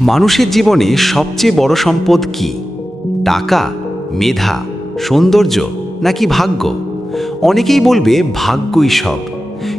মানুষের জীবনে সবচেয়ে বড় সম্পদ কি? টাকা, মেধা, সৌন্দর্য নাকি ভাগ্য? অনেকেই বলবে ভাগ্যই সব।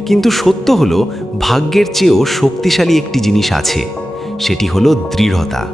কিন্তু সত্য হলো ভাগ্যের চেয়েও শক্তিশালী একটি জিনিস আছে, সেটি হলো দৃঢ়তা।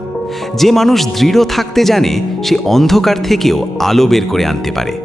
যে মানুষ দৃঢ় থাকতে জানে, সে অন্ধকার থেকেও আলো বের করে আনতে পারে।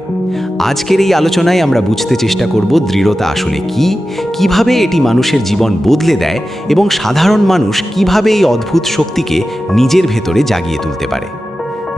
আজকের এই আলোচনায় আমরা বুঝতে চেষ্টা করব দৃঢ়তা আসলে কি, কীভাবে এটি মানুষের জীবন বদলে দেয় এবং সাধারণ মানুষ কীভাবে এই অদ্ভুত শক্তিকে নিজের ভেতরে জাগিয়ে তুলতে পারে।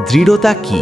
দৃঢ়তা কি?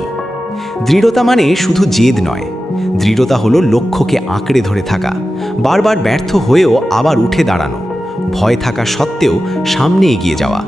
দৃঢ়তা মানে শুধু জেদ নয়। দৃঢ়তা হলো লক্ষ্যকে আঁকড়ে ধরে থাকা, বারবার ব্যর্থ হয়েও আবার উঠে দাঁড়ানো, ভয় থাকা সত্ত্বেও সামনে এগিয়ে যাওয়া।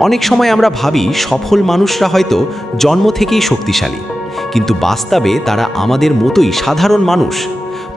অনেক সময় আমরা ভাবি সফল মানুষরা হয়তো জন্ম থেকেই শক্তিশালী। কিন্তু বাস্তবে তারা আমাদের মতোই সাধারণ মানুষ।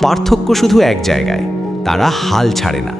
পার্থক্য শুধু এক জায়গায়, তারা হাল ছাড়ে না।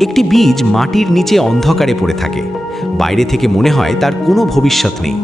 একটি বীজ মাটির নিচে অন্ধকারে পড়ে থাকে। বাইরে থেকে মনে হয় তার কোনো ভবিষ্যৎ নেই।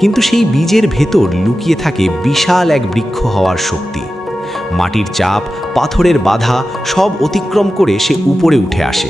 কিন্তু সেই বীজের ভেতর লুকিয়ে থাকে বিশাল এক বৃক্ষ হওয়ার শক্তি। মাটির চাপ, পাথরের বাধা সব অতিক্রম করে সে উপরে উঠে আসে।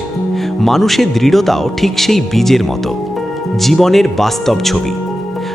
মানুষের দৃঢ়তাও ঠিক সেই বীজের মতো। জীবনের বাস্তব ছবি।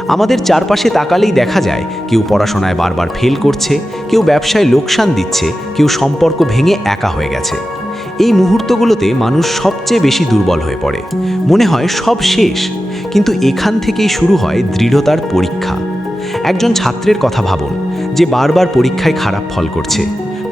আমাদের চারপাশে তাকালেই দেখা যায়, কেউ পড়াশোনায় বারবার ফেল করছে, কেউ ব্যবসায় লোকসান দিচ্ছে, কেউ সম্পর্ক ভেঙে একা হয়ে গেছে। এই মুহূর্তগুলোতে মানুষ সবচেয়ে বেশি দুর্বল হয়ে পড়ে। মনে হয় সব শেষ, কিন্তু এখান থেকেই শুরু হয় দৃঢ়তার পরীক্ষা। একজন ছাত্রের কথা ভাবুন, যে বারবার পরীক্ষায় খারাপ ফল করছে।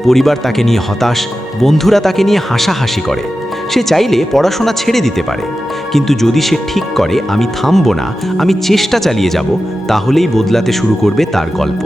পরিবার তাকে নিয়ে হতাশ, বন্ধুরা তাকে নিয়ে হাসাহাসি করে। সে চাইলে পড়াশোনা ছেড়ে দিতে পারে। কিন্তু যদি সে ঠিক করে, আমি থামব না, আমি চেষ্টা চালিয়ে যাব, তাহলেই বদলাতে শুরু করবে তার গল্প।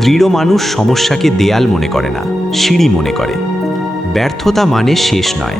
দৃঢ় মানুষ সমস্যাকে দেয়াল মনে করে না, সিঁড়ি মনে করে। ব্যর্থতা মানে শেষ নয়।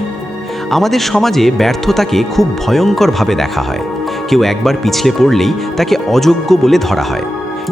আমাদের সমাজে ব্যর্থতাকে খুব ভয়ঙ্করভাবে দেখা হয়। কেউ একবার পিছলে পড়লেই তাকে অযোগ্য বলে ধরা হয়।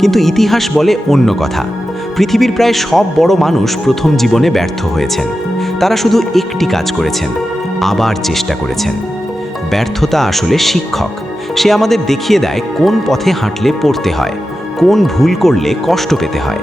কিন্তু ইতিহাস বলে অন্য কথা। পৃথিবীর প্রায় সব বড় মানুষ প্রথম জীবনে ব্যর্থ হয়েছেন। তারা শুধু একটি কাজ করেছেন, আবার চেষ্টা করেছেন। ব্যর্থতা আসলে শিক্ষক। সে আমাদের দেখিয়ে দেয় কোন পথে হাঁটলে পড়তে হয়, কোন ভুল করলে কষ্ট পেতে হয়।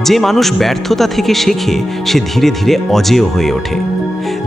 যে মানুষ ব্যর্থতা থেকে শেখে, সে ধীরে ধীরে অজেয় হয়ে ওঠে।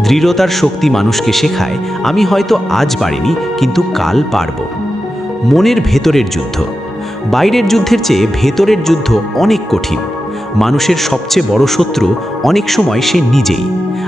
দৃঢ়তার শক্তি মানুষকে শেখায়, আমি হয়তো আজ পারিনি, কিন্তু কাল পারব। মনের ভেতরের যুদ্ধ। বাইরের যুদ্ধের চেয়ে ভেতরের যুদ্ধ অনেক কঠিন। মানুষের সবচেয়ে বড় শত্রু অনেক সময় সে নিজেই।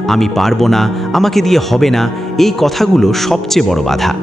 আমি পারব না, আমাকে দিয়ে হবে না, এই কথাগুলো সবচেয়ে বড় বাধা।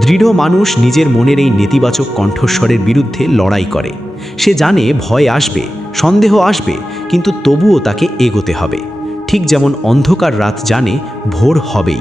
দৃঢ় মানুষ নিজের মনের এই নেতিবাচক কণ্ঠস্বরের বিরুদ্ধে লড়াই করে। সে জানে ভয় আসবে, সন্দেহ আসবে, কিন্তু তবুও তাকে এগোতে হবে। ঠিক যেমন অন্ধকার রাত জানে ভোর হবেই।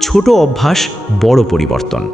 ছোট অভ্যাস, বড় পরিবর্তন।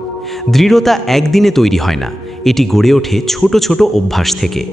দৃঢ়তা একদিনে তৈরি হয় না এটি গড়ে ওঠে ছোট ছোট অভ্যাস থেকে।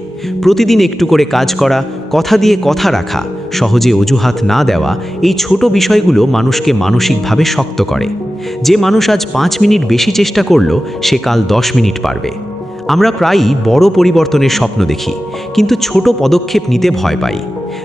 প্রতিদিন একটু করে কাজ করা, কথা দিয়ে কথা রাখা, সহজে অজুহাত না দেওয়া এই ছোট বিষয়গুলো মানুষকে মানসিকভাবে শক্ত করে। যে মানুষ আজ পাঁচ মিনিট বেশি চেষ্টা করল, সে কাল দশ মিনিট পারবে। আমরা প্রায়ই বড় পরিবর্তনের স্বপ্ন দেখি, কিন্তু ছোট পদক্ষেপ নিতে ভয় পাই।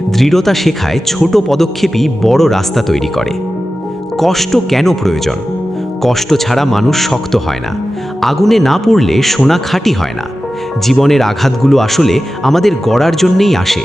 দৃঢ়তা শেখায় ছোট পদক্ষেপই বড় রাস্তা তৈরি করে। কষ্ট কেন প্রয়োজন? কষ্ট ছাড়া মানুষ শক্ত হয় না। আগুনে না পড়লে সোনা খাঁটি হয় না। জীবনের আঘাতগুলো আসলে আমাদের গড়ার জন্যেই আসে।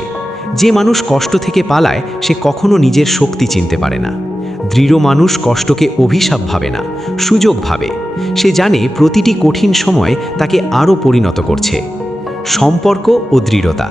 যে মানুষ কষ্ট থেকে পালায়, সে কখনো নিজের শক্তি চিনতে পারে না। দৃঢ় মানুষ কষ্টকে অভিশাপ ভাবে না, সুযোগ ভাবে। সে জানে প্রতিটি কঠিন সময় তাকে আরও পরিণত করছে। সম্পর্ক ও দৃঢ়তা।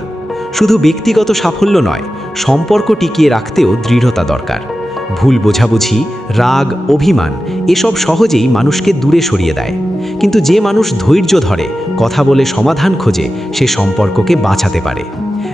শুধু ব্যক্তিগত সাফল্য নয়, সম্পর্ক টিকিয়ে রাখতেও দৃঢ়তা দরকার। ভুল বোঝাবুঝি, রাগ, অভিমান, এসব সহজেই মানুষকে দূরে সরিয়ে দেয়। কিন্তু যে মানুষ ধৈর্য ধরে, কথা বলে সমাধান খোঁজে, সে সম্পর্ককে বাঁচাতে পারে।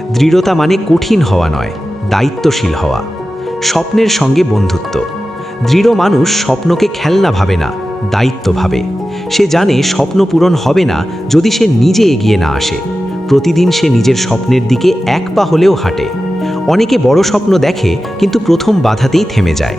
দৃঢ়তা মানে কঠিন হওয়া নয়, দায়িত্বশীল হওয়া। স্বপ্নের সঙ্গে বন্ধুত্ব। দৃঢ় মানুষ স্বপ্নকে খেলনা ভাবে না, দায়িত্ব ভাবে। সে জানে স্বপ্ন পূরণ হবে না যদি সে নিজে এগিয়ে না আসে। প্রতিদিন সে নিজের স্বপ্নের দিকে এক পা হলেও হাঁটে। অনেকে বড় স্বপ্ন দেখে, কিন্তু প্রথম বাধাতেই থেমে যায়।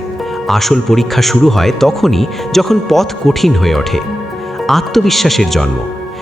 আসল পরীক্ষা শুরু হয় তখনই যখন পথ কঠিন হয়ে ওঠে। আত্মবিশ্বাসের জন্ম।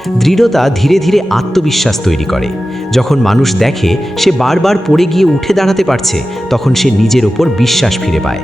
দৃঢ়তা ধীরে ধীরে আত্মবিশ্বাস তৈরি করে। যখন মানুষ দেখে, সে বারবার পড়ে গিয়ে উঠে দাঁড়াতে পারছে, তখন সে নিজের ওপর বিশ্বাস ফিরে পায়।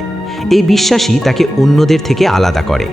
এই বিশ্বাসই তাকে অন্যদের থেকে আলাদা করে।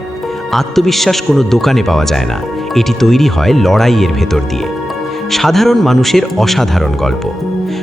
আত্মবিশ্বাস কোনো দোকানে পাওয়া যায় না। এটি তৈরি হয় লড়াইয়ের ভেতর দিয়ে। সাধারণ মানুষের অসাধারণ গল্প।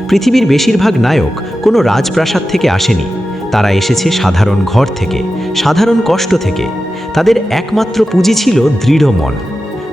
পৃথিবীর বেশিরভাগ নায়ক কোনো রাজপ্রাসাদ থেকে আসেনি। তারা এসেছে সাধারণ ঘর থেকে, সাধারণ কষ্ট থেকে। তাদের একমাত্র পুঁজি ছিল দৃঢ় মন।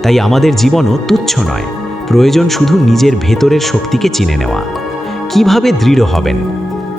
তাই আমাদের জীবনও তুচ্ছ নয়। প্রয়োজন শুধু নিজের ভেতরের শক্তিকে চিনে নেওয়া। কীভাবে দৃঢ় হবেন?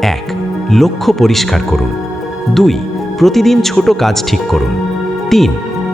এক, লক্ষ্য পরিষ্কার করুন। দুই, প্রতিদিন ছোট কাজ ঠিক করুন। তিন,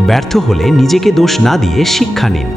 ব্যর্থ হলে নিজেকে দোষ না দিয়ে শিক্ষা নিন।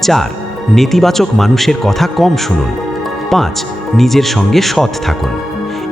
চার, নেতিবাচক মানুষের কথা কম শুনুন। পাঁচ নিজের সঙ্গে সৎ থাকুন।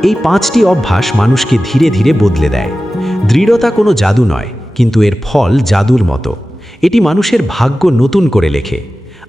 এই পাঁচটি অভ্যাস মানুষকে ধীরে ধীরে বদলে দেয়। দৃঢ়তা কোনো জাদু নয়, কিন্তু এর ফল জাদুর মতো। এটি মানুষের ভাগ্য নতুন করে লেখে।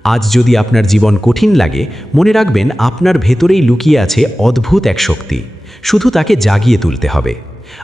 আজ যদি আপনার জীবন কঠিন লাগে, মনে রাখবেন আপনার ভেতরেই লুকিয়ে আছে অদ্ভুত এক শক্তি। শুধু তাকে জাগিয়ে তুলতে হবে।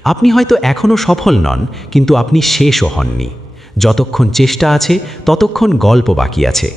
আপনি হয়তো এখনও সফল নন, কিন্তু আপনি শেষও হননি। যতক্ষণ চেষ্টা আছে, ততক্ষণ গল্প বাকি আছে।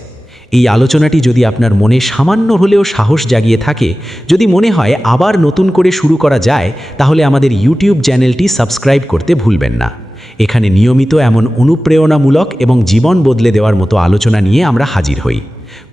এই আলোচনাটি যদি আপনার মনে সামান্য হলেও সাহস জাগিয়ে থাকে, যদি মনে হয় আবার নতুন করে শুরু করা যায়, তাহলে আমাদের ইউটিউব চ্যানেলটি সাবস্ক্রাইব করতে ভুলবেন না। এখানে নিয়মিত এমন অনুপ্রেরণামূলক এবং জীবন বদলে দেওয়ার মতো আলোচনা নিয়ে আমরা হাজির হই।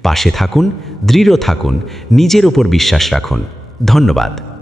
পাশে থাকুন, দৃঢ় থাকুন, নিজের ওপর বিশ্বাস রাখুন। ধন্যবাদ।